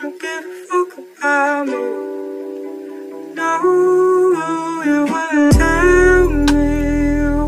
don't give a fuck about me. No, you wouldn't tell me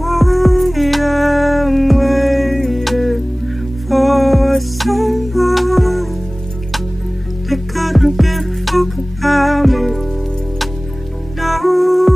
why I'm waiting for someone They couldn't give a fuck about me. No.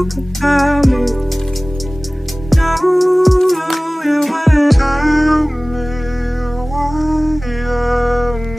Tell me why I'm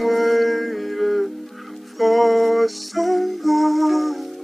waiting for someone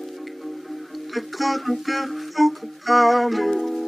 that couldn't give a fuck about me.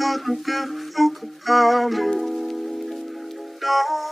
Couldn't give a fuck about me. No.